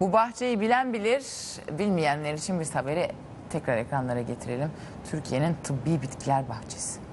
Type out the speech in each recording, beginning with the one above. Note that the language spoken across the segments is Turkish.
Bu bahçeyi bilen bilir, bilmeyenler için biz haberi tekrar ekranlara getirelim. Türkiye'nin tıbbi bitkiler bahçesi.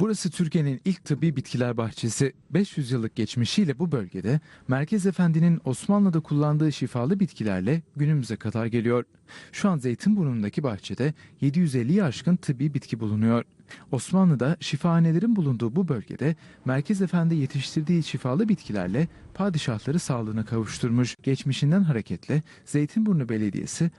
Burası Türkiye'nin ilk tıbbi bitkiler bahçesi. 500 yıllık geçmişiyle bu bölgede Merkez Efendi'nin Osmanlı'da kullandığı şifalı bitkilerle günümüze kadar geliyor. Şu an Zeytinburnu'ndaki bahçede 750'ye aşkın tıbbi bitki bulunuyor. Osmanlı'da şifahanelerin bulunduğu bu bölgede Merkez Efendi yetiştirdiği şifalı bitkilerle padişahları sağlığına kavuşturmuş. Geçmişinden hareketle Zeytinburnu Belediyesi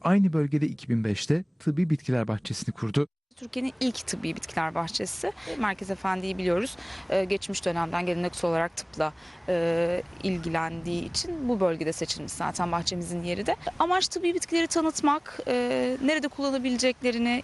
aynı bölgede 2005'te tıbbi bitkiler bahçesini kurdu. Türkiye'nin ilk tıbbi bitkiler bahçesi. Merkez Efendi'yi biliyoruz. Ee, geçmiş dönemden geleneksel olarak tıpla e, ilgilendiği için bu bölgede seçilmiş zaten bahçemizin yeri de. Amaç tıbbi bitkileri tanıtmak, e, nerede kullanabileceklerini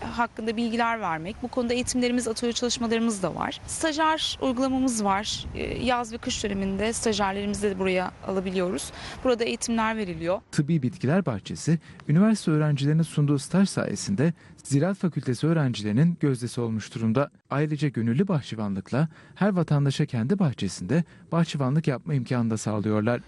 hakkında bilgiler vermek. Bu konuda eğitimlerimiz, atölye çalışmalarımız da var. Stajyer uygulamamız var. Ee, Yaz ve kış döneminde stajyerlerimizi de buraya alabiliyoruz. Burada eğitimler veriliyor. Tıbbi Bitkiler Bahçesi, üniversite öğrencilerine sunduğu staj sayesinde Ziraat Fakültesi öğrencilerinin gözdesi olmuş durumda. Ayrıca gönüllü bahçıvanlıkla her vatandaşa kendi bahçesinde bahçıvanlık yapma imkanı da sağlıyorlar.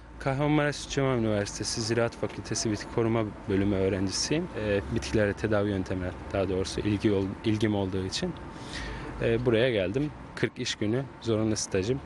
Kahramanmaraş Sütçüman Üniversitesi Ziraat Fakültesi Bitki Koruma Bölümü öğrencisiyim. Ee, bitkilere tedavi yöntemine daha doğrusu ilgi ol- ilgim olduğu için ee, buraya geldim. 40 iş günü zorunlu stajım.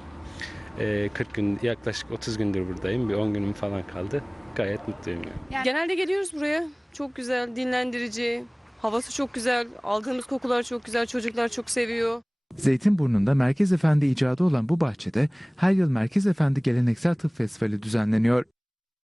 Ee, 40 gün yaklaşık 30 gündür buradayım. Bir 10 günüm falan kaldı. Gayet mutluyum. Yani. Genelde geliyoruz buraya. Çok güzel, dinlendirici. Havası çok güzel. Aldığımız kokular çok güzel. Çocuklar çok seviyor. Zeytinburnu'nda Merkez Efendi icadı olan bu bahçede her yıl Merkez Efendi Geleneksel Tıp Festivali düzenleniyor.